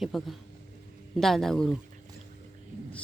हे बघा दादा गुरु.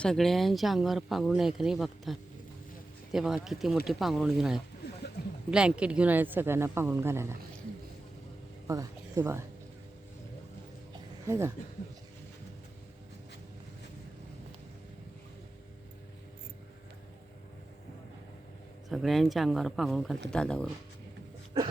सगळ्यांच्या अंगावर पांघरून आहे का नाही बघतात. ते बघा किती मोठी पांघरून घेऊन आहेत ब्लँकेट घेऊन आहेत सगळ्यांना पांघरून घालायला. बघा ते बघा. हे का सगळ्यांच्या अंगावर पांघरून घालतात दादावर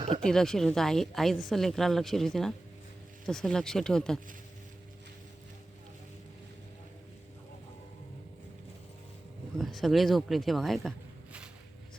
किती लक्ष ठेवतात आई आई जसं लेकराला लक्ष ठेवते ना तसं लक्ष ठेवतात. बघा सगळे झोपलेत हे बघा आहे का?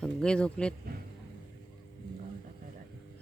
सगळे झोपलेत.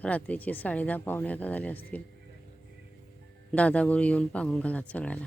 रात्रीचे साडेदहा पावणे अकरा झाले असतील. दादा गुरु येऊन पाहून घालतात सगळ्याला.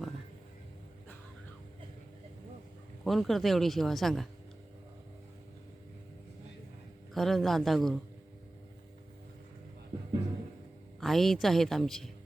बघा. कोण करतं एवढी सेवा सांगा? खरंच दादा गुरु आईच आहेत आमची.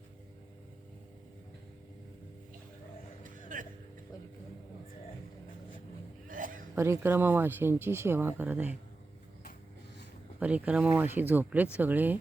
परिक्रमावाशींची सेवा करत आहेत. परिक्रमावाशी झोपलेत सगळे.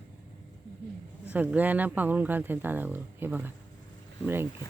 सगळ्यांना पांघरून घालतात आहेत गुरु हे बघा. ब्लँकेट.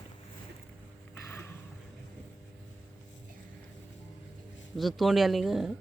तुझं तोंड आले ग.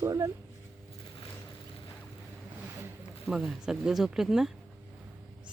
तोंड आलं. बघा सगळे झोपलेत ना?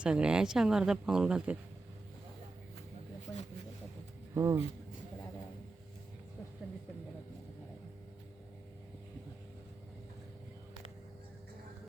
सगळ्याच्या अंगावर पांघरून घालतात हो.